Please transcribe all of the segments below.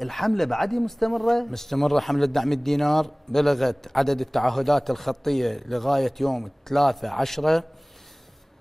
الحملة بعد مستمرة؟ مستمرة. حملة دعم الدينار بلغت عدد التعهدات الخطية لغاية يوم 3 10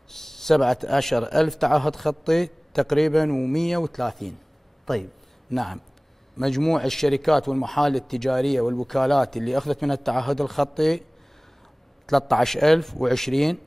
17 ألف تعهد خطي تقريبا و130 طيب. نعم. مجموع الشركات والمحال التجارية والوكالات اللي أخذت من التعهد الخطي 13020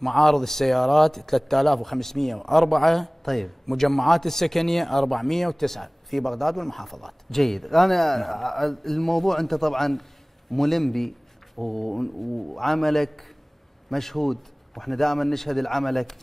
معارض السيارات 3504 طيب. مجمعات السكنية 409 في بغداد والمحافظات. جيد. أنا الموضوع أنت طبعا ملم بي وعملك مشهود وإحنا دائما نشهد لعملك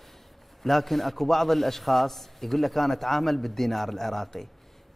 لكن أكو بعض الأشخاص يقول لك أنا أتعامل بالدينار العراقي.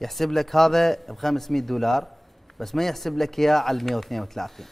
يحسب لك هذا ب 500 دولار بس ما يحسب لك إياه على ال 132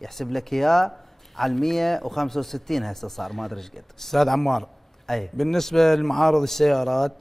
يحسب لك إياه على ال 165 هسه صار ما أدري إيش قد. أستاذ عمار أي. بالنسبة لمعارض السيارات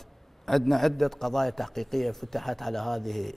عندنا عدة قضايا تحقيقية فتحت على هذه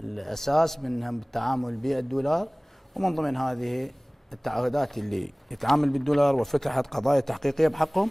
الأساس منها بالتعامل بالدولار ومن ضمن هذه التعهدات اللي يتعامل بالدولار وفتحت قضايا تحقيقية بحقهم.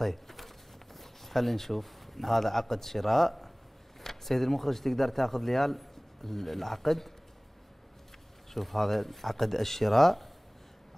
طيب خلينا نشوف. هذا عقد شراء. سيد المخرج تقدر تاخذ لي ال- العقد؟ شوف هذا عقد الشراء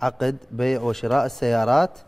عقد بيع وشراء السيارات.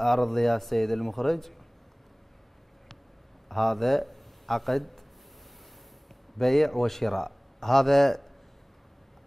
أعرض لي يا سيد المخرج. هذا عقد بيع وشراء. هذا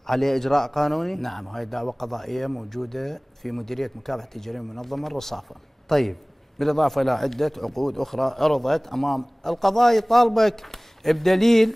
عليه إجراء قانوني؟ نعم هاي دعوة قضائية موجودة في مديرية مكافحة الجريمة المنظمة الرصافة. طيب. بالإضافة إلى عدة عقود أخرى عرضت أمام القضاء يطالبك بدليل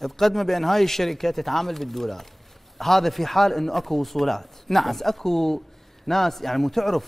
تقدمه بأن هاي الشركة تتعامل بالدولار. هذا في حال إنه أكو وصولات. نعم. بس أكو ناس يعني مو تعرف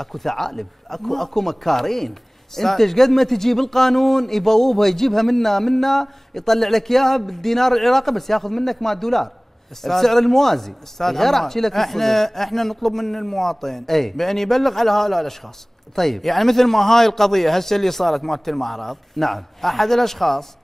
أكو ثعالب أكو ما- أكو مكارين. أنت إيش قد ما تجيب القانون يبوبها يجيبها منا منا يطلع لك إياها بالدينار العراقي بس ياخذ منك ما دولار. أستاذ- بسعر الموازي. أستاذ غير احكي لك. إحنا إحنا نطلب من المواطن أي. بأن يبلغ على هؤلاء الأشخاص. طيب يعني مثل ما هاي القضية هسه اللي صارت مالت المعرض نعم أحد الأشخاص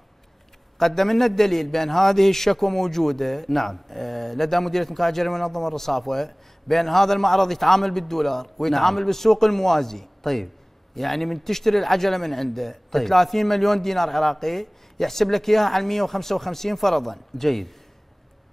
قدم لنا الدليل بأن هذه الشكوى موجودة نعم آه، لدى مديرية الجريمه المنظمه الرصافة بأن هذا المعرض يتعامل بالدولار ويتعامل نعم. بالسوق الموازي طيب يعني من تشتري العجلة من عنده طيب. طيب. 30 مليون دينار عراقي يحسب لك إياها على 155 فرضا جيد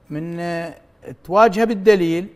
من آه، تواجهه بالدليل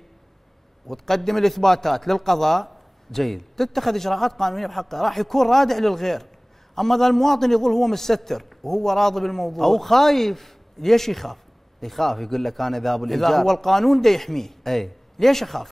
وتقدم الإثباتات للقضاء جيد. تتخذ إجراءات قانونية بحقه راح يكون رادع للغير. أما اذا المواطن يظل هو مستتر وهو راضي بالموضوع. أو خايف. ليش يخاف؟ يخاف. يقول لك أنا ذاب إذا الايجار هو القانون ده يحميه. إي. ليش يخاف؟